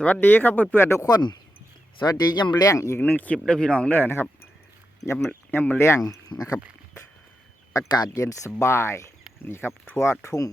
สวัสดีครับเพื่อนๆทุกคน สวัสดีย่ำแรงอีกหนึ่งคลิปด้อพี่น้องเด้อนะครับย่ำย่ำแรงนะครับ อากาศเย็นสบายนี่ครับ ทั่วทุ่ง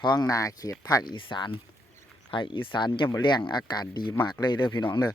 ท้องนาเขตภาคอีสานภาคอีสานย่ำแรงอากาศดีมากเลยเด้อพี่น้องเด้อ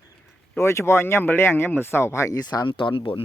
โดยเฉพาะย่ำแรงย่ำมือเศร้าภาคอีสานตอนบน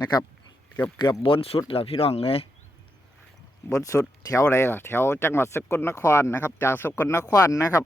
นะครับ เกือบเกือบบนสุดแล้วพี่น้องเลยบนสุดแถวอะไหนล่ะ แถวจังหวัดสกลนครนะครับ จากสกลนครนะครับ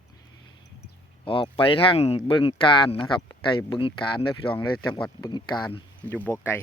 ออกไปทางบึงการนะครับไก่บึงการเด้พี่น้องเลยจังหวัดบึงการอยู่บ่ไก่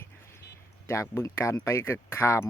จากบึงการไปก็ขาม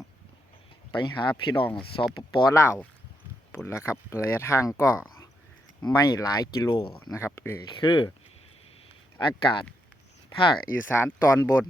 ไปหาพี่น้องสปปลาวปุ่นละครับระยะทางก็ไม่หลายกิโลนะครับเออคือ อากาศภาคอีสานตอนบน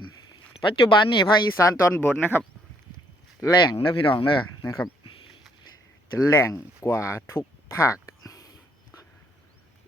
ปัจจุบันนี่ภาคอีสานตอนบนนะครับแรงเนอะพี่น้องเนอะนะครับ จะแรงกว่าทุกภาค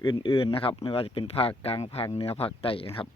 อื่นๆนะครับ ไม่ว่าจะเป็นภาคกลางภาคเหนือภาคใต้นะครับ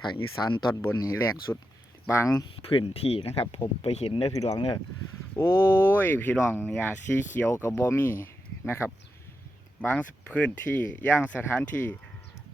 ภาคอีสานตอนบนนี่แรงสุดบางพื้นที่นะครับ ผมไปเห็นเนอพี่น้องเนอะโอ้ยพี่น้องหญ้าสีเขียวกับบอมี่นะครับ บางพื้นที่ย่างสถานที่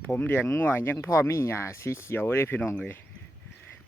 ผมเลี้ยงงัวยังพ่อมีหญ้าสีเขียวเลยพี่น้องเลย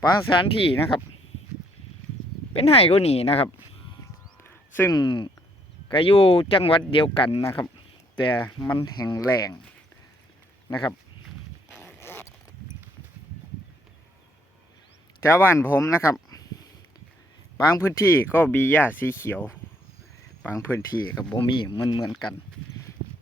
บางสถานที่นะครับ เป็นไห้ก็หนีนะครับ ซึ่งก็อยู่จังหวัดเดียวกันนะครับ แต่มันแห่งแรงนะครับแถวบ้านผมนะครับ บางพื้นที่ก็มีหญ้าสีเขียว บางพื้นที่ก็บ่มีเหมือนเหมือนกัน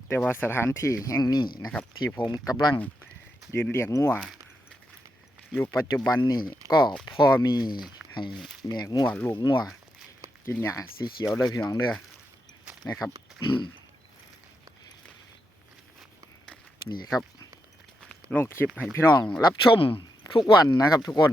แต่ว่าสถานที่แห่งนี้นะครับ ที่ผมกำลังยืนเลี้ยงงัวอยู่ปัจจุบันนี้ก็พอมีให้แม่งัวลูกงัวกินหญ้าสีเขียวเลยพี่น้องเด้อนะครับ นี่ครับ ลงคลิปให้พี่น้องรับชมทุกวันนะครับทุกคน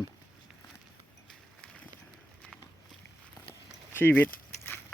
ชีวิต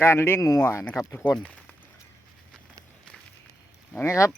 การเลี้ยงงัวนะครับ ทุกคนอันนี้ครับ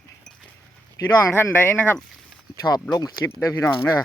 พี่น้องท่านใดนะครับ ชอบลงคลิปเด้อพี่น้องเด้อ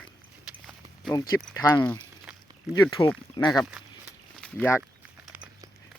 ลงคลิปทาง YouTube นะครับ อยาก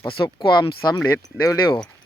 ประสบความสำเร็จเร็วๆ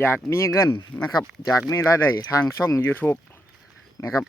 อยากมีเงินนะครับ อยากมีรายได้ทางช่อง YouTube นะครับ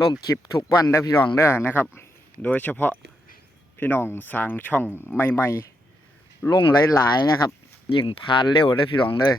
ลงคลิปทุกวันเด้พี่น้องเด้อนะครับ โดยเฉพาะพี่น้องสร้างช่องใหม่ๆลงหลายๆนะครับ ยิ่งผ่านเร็วเด้พี่น้องเด้อ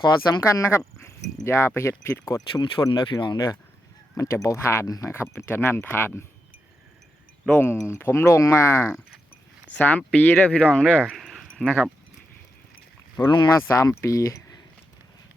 ขอสำคัญนะครับ อย่าไปเฮ็ดผิดกฎชุมชนเด้อพี่น้องเด้อมันจะบ่ผ่านนะครับ มันจะนั่นผ่านลงผมลงมาสามปีเด้อพี่น้องเด้อนะครับผมลงมาสามปี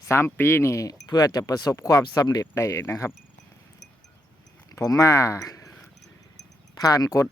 สามปีนี่เพื่อจะประสบความสำเร็จได้นะครับ ผมมาผ่านกฎ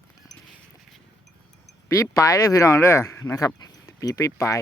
ปีปลายเด้พี่น้องเด้อนะครับ ปีปีปลาย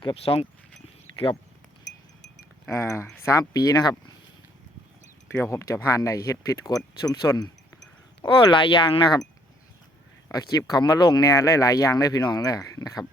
เกือบสองเกือบอ่าสามปีนะครับเพื่อผมจะผ่านได้เฮ็ดผิดกฎชุ่มชนโอ้หลายอย่างนะครับเอาคลิปเขามาลงเนี่ยหลายๆอย่างเลยพี่น้องเลยนะครับ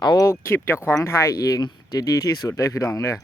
เอาคลิปจากของไทยเอง จะดีที่สุดเลยพี่น้องเลย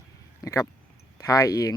นะครับถ่ายเอง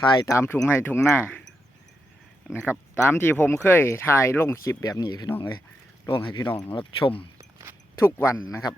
ถ่ายตามทุ่งให้ทุ่งหน้านะครับ ตามที่ผมเคยถ่ายลงคลิปแบบนี้พี่น้องเลยลงให้พี่น้องรับชมทุกวันนะครับ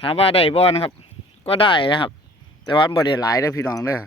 ถามว่าได้บ่นะครับ ก็ได้นะครับ แต่ว่าบ่ได้หลายเด้อพี่น้องเด้อ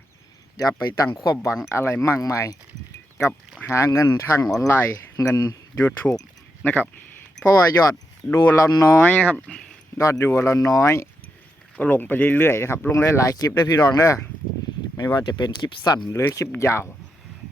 อย่าไปตั้งความหวังอะไรมากมาย กับหาเงินทางออนไลน์ เงิน YouTube นะครับ เพราะว่ายอดดูเราน้อยนะครับ ยอดดูเราน้อย ก็ลงไปเรื่อยๆนะครับ ลงหลายๆคลิปได้พี่รองเด้อไม่ว่าจะเป็นคลิปสั้นหรือคลิปยาว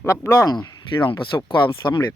รับรองพี่น้องประสบความสำเร็จ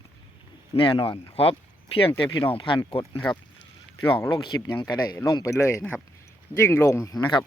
แน่นอนขอเพียงแต่พี่น้องผ่านกดนะครับ พี่น้องลงคลิปยังก็ได้ลงไปเลยนะครับ ยิ่งลงนะครับ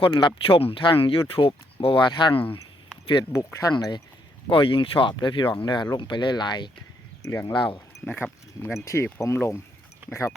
คนรับชมทั้ง YouTube บว่าทั้ง Facebook ทั้งไหนก็ยิ่งชอบเลยพี่รองเด้อลงไปหลายๆเรื่องเล่านะครับ เหมือนที่ผมลงนะครับ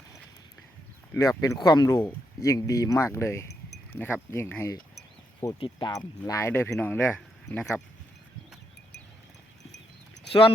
เลือกเป็นความรู้ยิ่งดีมากเลยนะครับ ยิ่งให้ผู้ติดตามหลายเด้อพี่น้องเด้อนะครับ ส่วน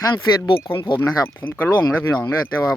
ทาง Facebook ของผมนะครับ ผมก็ล่งแล้วพี่น้องเด้อแต่ว่า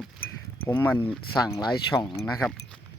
ผมมันสั่งหลายช่องนะครับ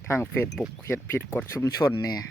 ทาง Facebook เฮ็ดผิดกฎชุมชนเนี่ย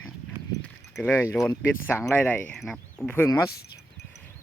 ก็เลยโดนปิดสั่งได้นะครับเพิ่งมา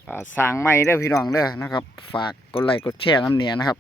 อ่าสั่งใหม่เด้อพี่น้องเด้อนะครับ ฝากกดไลค์กดแชร์น้ำเนียนะครับ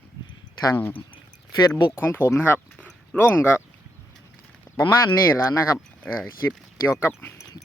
ทาง Facebook ของผมนะครับลงกับประมาณนี้แหละนะครับคลิปเกี่ยวกับ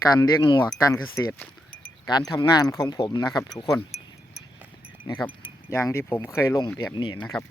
การเลี้ยงงัวการเกษตร การทำงานของผมนะครับ ทุกคนนะครับอย่างที่ผมเคยลงแบบนี้นะครับ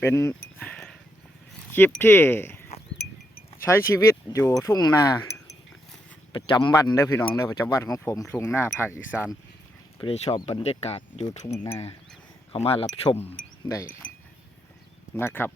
เป็นคลิปที่ใช้ชีวิตอยู่ทุ่งนาประจำวันเด้อพี่น้องเด้อประจำวันของผมทุ่งนาภาคอีสานก็เลยชอบบรรยากาศอยู่ทุ่งนา เข้ามารับชมได้นะครับ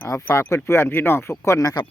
เอาฝากเพื่อนๆพี่น้องทุกคนนะครับ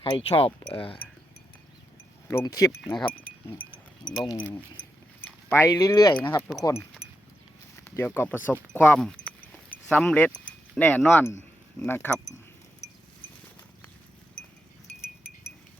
ใครชอบออลงคลิปนะครับ ลงไปเรื่อยๆนะครับ ทุกคน เดี๋ยวก็ประสบความสำเร็จแน่นอนนะครับ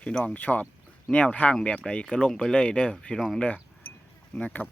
พี่น้องชอบแนวทางแบบใดก็ลงไปเลยเด้อพี่น้องเด้อนะครับ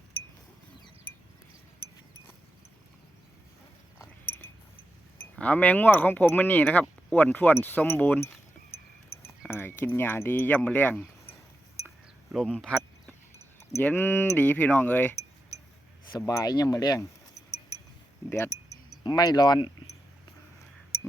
เอาแมงง่วของผมมื้อนี้นะครับอ้วนท้วนสมบูรณ์กินหญ้าดีย่ำแรงลมพัด เย็นดีพี่น้องเอ้ยสบายย่ำแรงแดดไม่ร้อน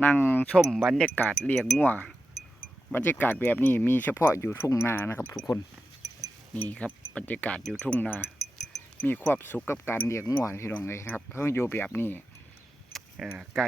นั่งชมบรรยากาศเลี้ยงงัว บรรยากาศแบบนี้มีเฉพาะอยู่ทุ่งนานะครับ ทุกคนนี่ครับบรรยากาศอยู่ทุ่งนา มีความสุขกับการเลี้ยงงัวพี่น้องเลยครับเพราะอยู่แบบนี้ไก่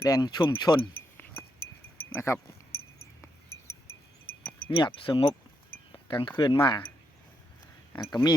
แรงชุ่มชนนะครับ เงียบสงบกลางคืนมาก็มี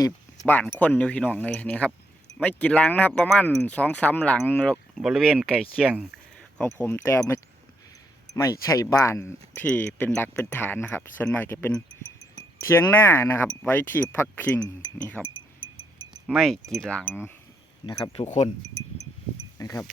บ้านคนอยู่พี่น้องเลยนี่ครับ ไม่กี่หลังนะครับ ประมาณสองสามหลังบริเวณใกล้เคียงของผมแต่ ไม่ใช่บ้านที่เป็นหลักเป็นฐานนะครับ ส่วนมากจะเป็นเทียงหน้านะครับ ไว้ที่พักพิงนี่ครับ ไม่กี่หลังนะครับ ทุกคนนะครับ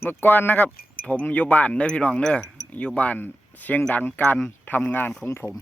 เมื่อก่อนนะครับ ผมอยู่บ้านเด้อพี่น้องเด้ออยู่บ้านเสียงดังการทำงานของผม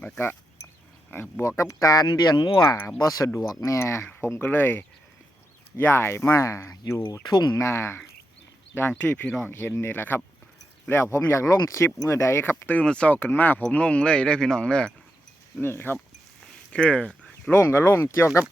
แล้วก็บวกกับการเลี้ยงงัวบ่สะดวกเนี่ย ผมก็เลยย้ายมาอยู่ทุ่งนา อย่างที่พี่น้องเห็นนี่แหละครับ แล้วผมอยากลงคลิปเมื่อใดครับ ตื่นมาซอกกันมาผมลงเลยได้พี่น้องเด้อนี่ครับ คือลงก็ลงเกี่ยวกับ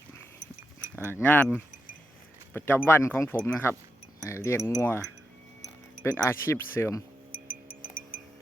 งานประจำวันของผมนะครับเอ่อเลี้ยงงัวเป็นอาชีพเสริม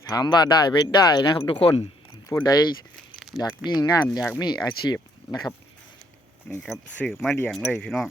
ถามว่าได้ไปได้นะครับ ทุกคนผู้ใดอยากมีงานอยากมีอาชีพนะครับนี่ครับสืบมาเลี้ยงเลยพี่น้อง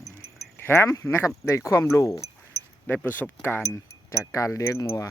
แถมนะครับได้ความรู้ ได้ประสบการณ์จากการเลี้ยงงัว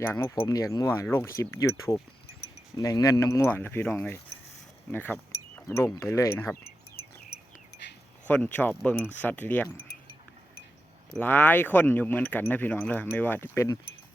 อย่างของผมเลี้ยงงัวลงคลิป YouTube ในเงินน้ำงัวแล้วพี่น้องเลยนะครับลงไปเลยนะครับ คนชอบเบิงสัตว์เลี้ยง หลายคนอยู่เหมือนกันนะพี่น้องเลยไม่ว่าจะเป็น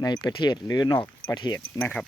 ในประเทศหรือนอกประเทศนะครับ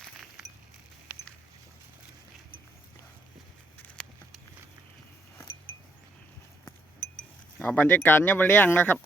เอาบรรยากาศเนี่ยมาเลี้ยงนะครับ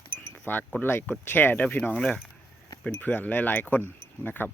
ฝากกดไลค์กดแชร์เด้อพี่น้องเด้อเป็นเพื่อนหลาย ๆ คนนะครับ